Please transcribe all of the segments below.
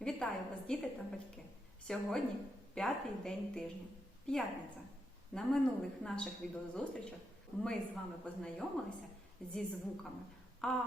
Вітаю вас, діти та батьки! Сьогодні п'ятий день тижня, п'ятниця. На минулих наших відеозустрічах ми з вами познайомилися зі звуками А,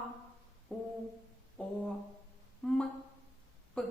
У, О, М, П.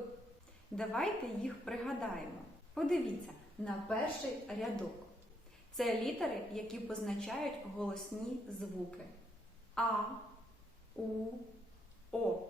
Давайте їх пригадаємо. Подивіться на перший рядок. Це літери, які позначають голосні звуки А, У, О.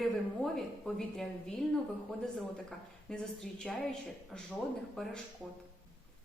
При вимові повітря вільно виходить з ротика, не зустрічаючи жодних перешкод.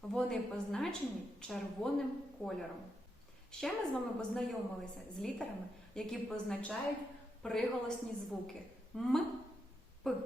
Вони позначені червоним кольором. Ще ми з вами познайомилися з літерами, які позначають приголосні звуки М, П.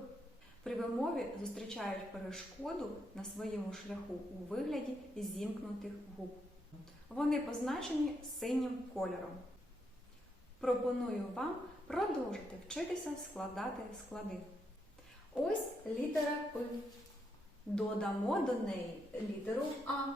При вимові зустрічають перешкоду на своєму шляху у вигляді зімкнутих губ. Вони позначені синім кольором. Пропоную вам продовжити вчитися складати склади. Ось літера П. Додамо до неї літеру А.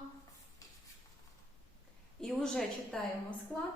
І вже читаємо склад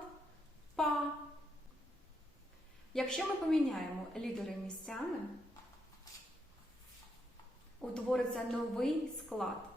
ПА. Якщо ми поміняємо літери місцями, утвориться новий склад.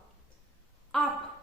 АП.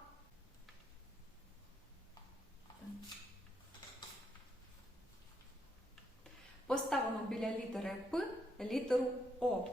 Поставимо біля літери П літеру О.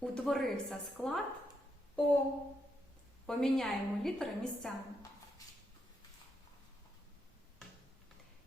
Утворився склад О. Поміняємо літери місцями.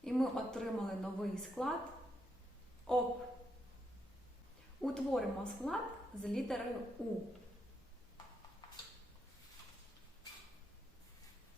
І ми отримали новий склад ОП. Утворимо склад з літерою У.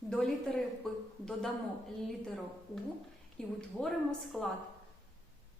До літери П додамо літеру У і утворимо склад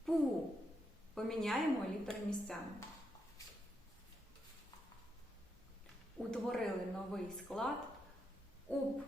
ПУ. Поміняємо літери місцями. Утворили новий склад УП.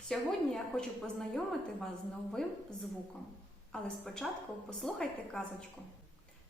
Сьогодні я хочу познайомити вас з новим звуком. Але спочатку послухайте казочку.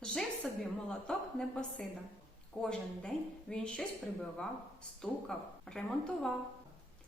Жив собі молоток Непосида. Кожен день він щось прибивав, стукав, ремонтував.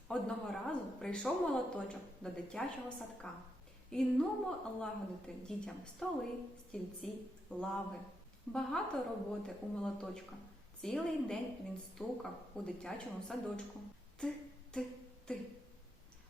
Одного разу прийшов молоточок до дитячого садка. І нумо лагодити дітям столи, стільці, лави. Багато роботи у молоточка. Цілий день він стукав у дитячому садочку. Ти, ти, ти.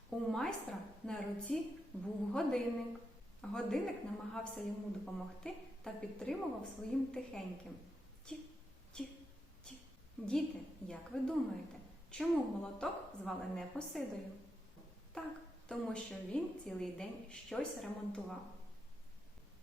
У майстра на руці був годинник. Годинник намагався йому допомогти та підтримував своїм тихеньким. Ті, ті, ті. Діти, як ви думаєте, чому молоток звали Непосидою? Так, тому що він цілий день щось ремонтував.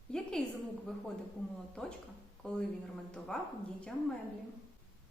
Який звук виходив у молоточка, коли він ремонтував дітям меблі?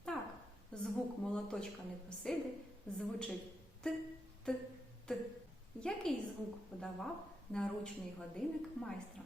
Так, звук молоточка Непосиди звучить Т-Т-Т. Який звук подавав наручний годинник майстра?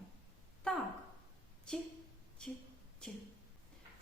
Так, ті-ті-ті.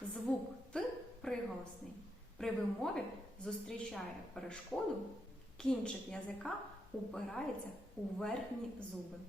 Звук Т приголосний. При вимові зустрічає перешкоду, кінчик язика упирається у верхні зуби.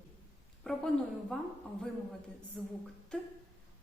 Пропоную вам вимовити звук Т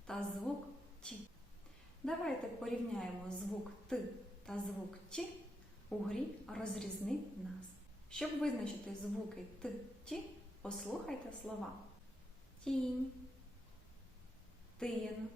та звук Ті. Давайте порівняємо звук Т та звук Ті у грі розрізни нас. Щоб визначити звуки Т Ті, послухайте слова. Тінь, тин,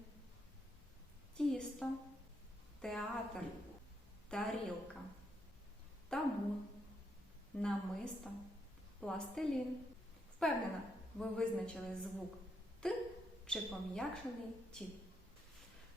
тісто, театр, тарілка, табун, намисто, пластилін. Впевнена, ви визначили звук Т чи пом'якшений Ті.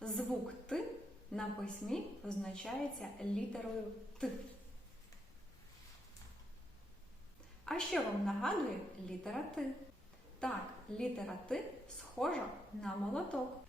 Звук Т на письмі позначається літерою Т. А що вам нагадує літера Т? Так, літера Т схожа на молоток.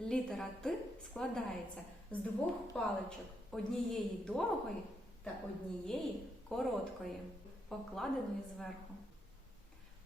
Літера Т складається з двох паличок однієї довгої та однієї короткої, покладеної зверху.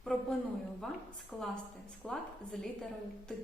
Пропоную вам скласти склад з літерою Т.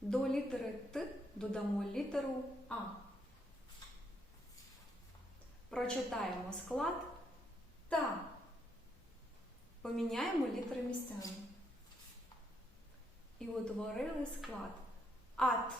До літери Т додамо літеру А. Прочитаємо склад поміняємо літери місцями. І утворили склад ат.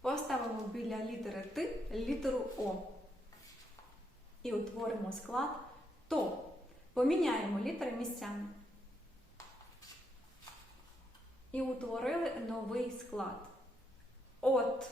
Поставимо біля літери Т літеру О. І утворимо склад то. Поміняємо літери місцями. І утворили новий склад. От.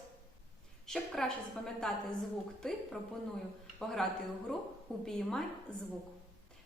Щоб краще запам'ятати звук ти, пропоную пограти у гру Упіймай звук.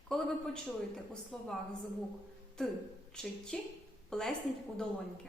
Коли ви почуєте у словах звук Т чи Ті, плесніть у долоньки.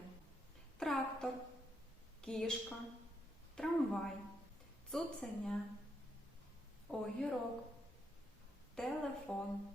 Трактор, кішка, трамвай, цуценя, огірок, телефон,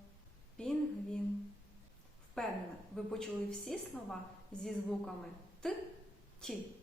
пінгвін. Впевнена, ви почули всі слова зі звуками Т, Ті.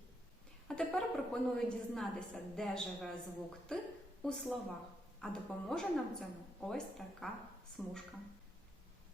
А тепер пропоную дізнатися, де живе звук Т у словах. А допоможе нам цьому ось така смужка.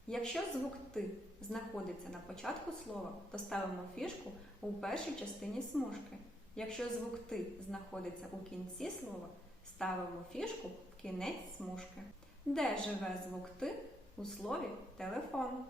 Якщо звук Т знаходиться на початку слова, то ставимо фішку у першій частині смужки. Якщо звук Т знаходиться у кінці слова, ставимо фішку в кінець смужки. Де живе звук Т у слові телефон?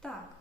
Так,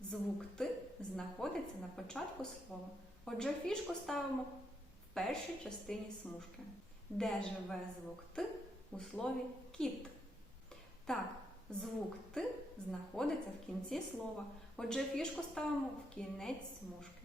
звук Т знаходиться на початку слова. Отже, фішку ставимо в першій частині смужки. Де живе звук Т у слові кіт? Так, звук Т знаходиться в кінці слова. Отже, фішку ставимо в кінець смужки.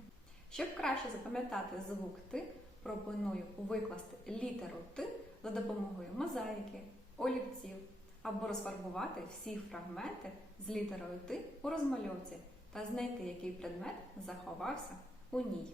Щоб краще запам'ятати звук Т, пропоную викласти літеру Т за допомогою мозаїки, олівців або розфарбувати всі фрагменти з літерою Т у розмальовці та знайти, який предмет заховався у ній.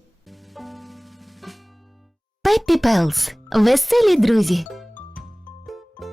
Пеппі Пелс. Веселі друзі.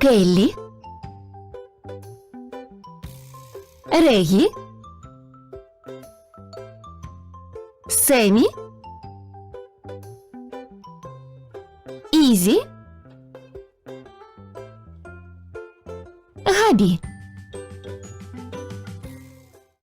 Келлі. Регі. Семі. Ізі. Габі.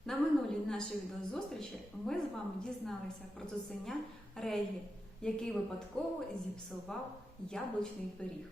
На минулій нашій відеозустрічі ми з вами дізналися про цуценя Регі, який випадково зіпсував яблучний пиріг.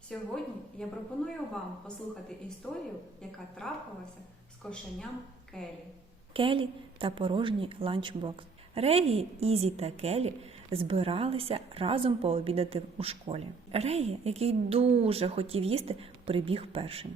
Сьогодні я пропоную вам послухати історію, яка трапилася кошеням Келі. Келі та порожній ланчбокс. Регі, Ізі та Келі збиралися разом пообідати у школі. Регі, який дуже хотів їсти, прибіг першим.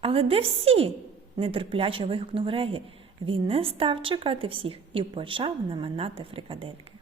Але де всі? нетерпляче вигукнув Регі. Він не став чекати всіх і почав наминати фрикадельки.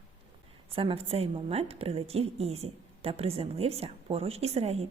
Саме в цей момент прилетів Ізі та приземлився поруч із Регі.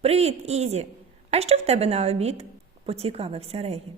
Привіт, Ізі! А що в тебе на обід? поцікавився Регі.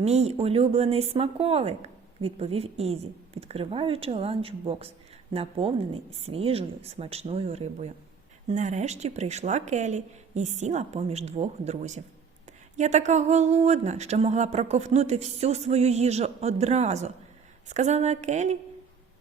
Мій улюблений смаколик, відповів Ізі, відкриваючи ланчбокс, наповнений свіжою смачною рибою. Нарешті прийшла Келі і сіла поміж двох друзів. Я така голодна, що могла проковтнути всю свою їжу одразу, сказала Келі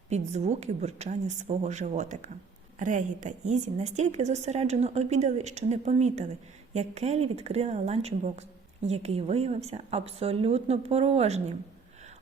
під звуки бурчання свого животика. Регі та Ізі настільки зосереджено обідали, що не помітили, як Келі відкрила ланчбокс, який виявився абсолютно порожнім.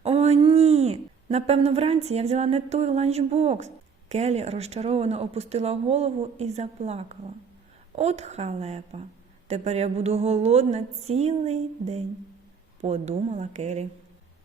О, ні! Напевно, вранці я взяла не той ланчбокс. Келі розчаровано опустила голову і заплакала. От халепа! Тепер я буду голодна цілий день, подумала Келі.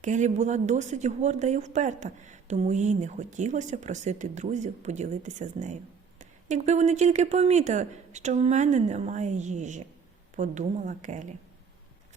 Келі була досить горда і вперта, тому їй не хотілося просити друзів поділитися з нею. Якби вони тільки помітили, що в мене немає їжі, подумала Келі.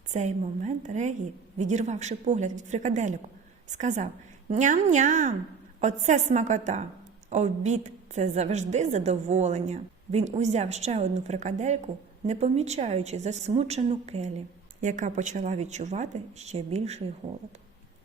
Цей момент Регі, відірвавши погляд від фрикаделіку, сказав Ням-ням! Оце смакота! Обід це завжди задоволення. Він узяв ще одну фрикадельку, не помічаючи засмучену Келі, яка почала відчувати ще більший голод.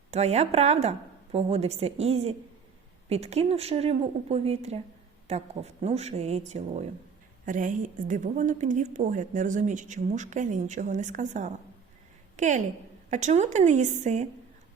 Твоя правда, погодився Ізі, підкинувши рибу у повітря та ковтнувши її цілою. Регі здивовано підвів погляд, не розуміючи, чому ж Келі нічого не сказала. Келі, а чому ти не їси?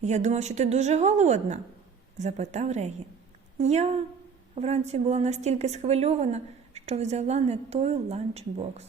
Я думав, що ти дуже голодна, запитав Регі. Я вранці була настільки схвильована, що взяла не той ланчбокс,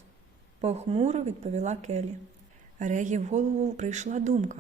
похмуро відповіла Келі. Регі в голову прийшла думка.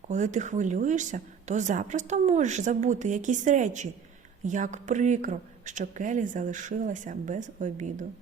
Коли ти хвилюєшся, то запросто можеш забути якісь речі. Як прикро, що Келі залишилася без обіду.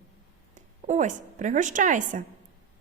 Ось, пригощайся,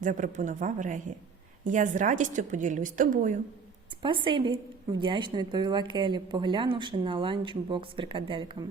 запропонував Регі. Я з радістю поділюсь тобою. Спасибі, вдячно відповіла Келі, поглянувши на ланчбокс з фрикадельками.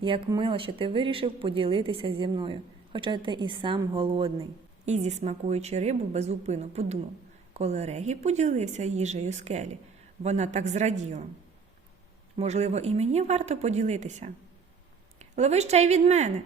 Як мило, що ти вирішив поділитися зі мною, хоча ти і сам голодний. Ізі, смакуючи рибу безупину, подумав, Коли Регі поділився їжею з Келі, вона так зраділа. Можливо, і мені варто поділитися. Лови ще й від мене.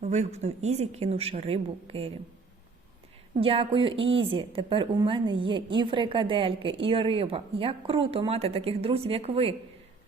вигукнув Ізі, кинувши рибу Келі. Дякую, Ізі. Тепер у мене є і фрикадельки, і риба. Як круто мати таких друзів, як ви.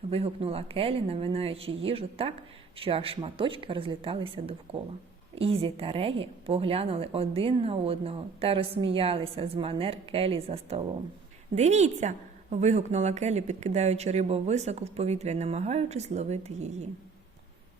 вигукнула Келі, наминаючи їжу так, що аж шматочки розліталися довкола. Ізі та Регі поглянули один на одного та розсміялися з манер Келі за столом. Дивіться. вигукнула Келі, підкидаючи рибу високо в повітря, намагаючись зловити її.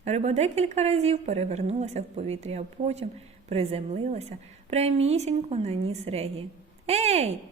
Риба декілька разів перевернулася в повітрі, а потім приземлилася прямісінько на ніс Регі. Ей,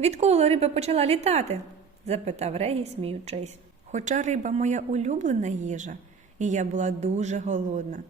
відколи риба почала літати? запитав Регі, сміючись. Хоча риба моя улюблена їжа, і я була дуже голодна.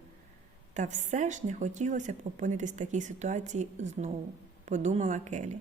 Та все ж не хотілося б опинитись в такій ситуації знову, подумала Келі.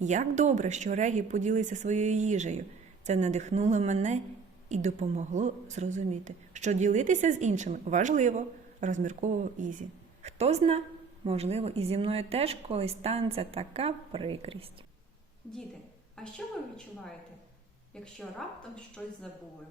Як добре, що Регі поділився своєю їжею. Це надихнуло мене і допомогло зрозуміти, що ділитися з іншими важливо, розмірковував Ізі. Хто зна, можливо, і зі мною теж колись станеться така прикрість. Діти, а що ви відчуваєте, якщо раптом щось забули?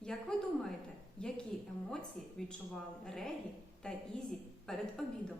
Як ви думаєте, які емоції відчували Регі та Ізі перед обідом?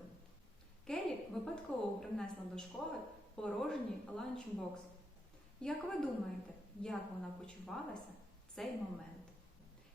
Келі випадково принесла до школи порожній ланчбокс. Як ви думаєте, як вона почувалася в цей момент?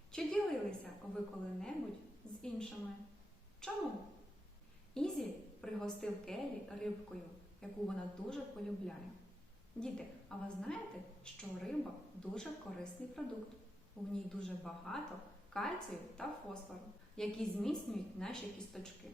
Чи ділилися ви коли-небудь з іншими? Чому? Пригостив Келі рибкою, яку вона дуже полюбляє. Діти, а ви знаєте, що риба дуже корисний продукт? У ній дуже багато кальцію та фосфору, які зміцнюють наші кісточки.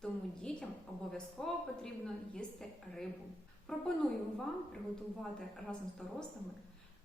Тому дітям обов'язково потрібно їсти рибу. Пропоную вам приготувати разом з дорослими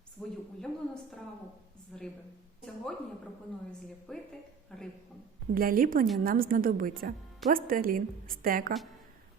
свою улюблену страву з риби. Сьогодні я пропоную зліпити рибку. Для ліплення нам знадобиться пластилін, стека,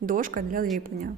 дошка для ліплення.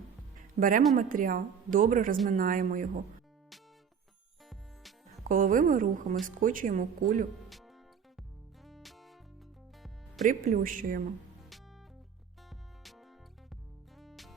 Беремо матеріал, добре розминаємо його. Коловими рухами скочуємо кулю, приплющуємо.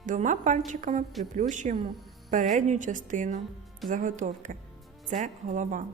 Двома пальчиками приплющуємо передню частину заготовки. Це голова.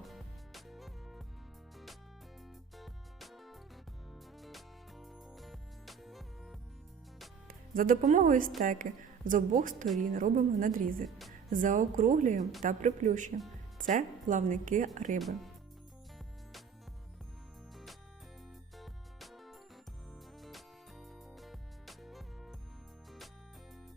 За допомогою стеки з обох сторін робимо надрізи, заокруглюємо та приплющуємо. Це плавники риби.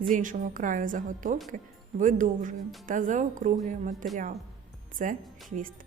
З іншого краю заготовки видовжуємо та заокруглюємо матеріал. Це хвіст.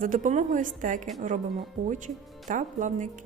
За допомогою стеки робимо очі та плавники.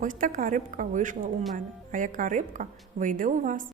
Ось така рибка вийшла у мене. А яка рибка вийде у вас?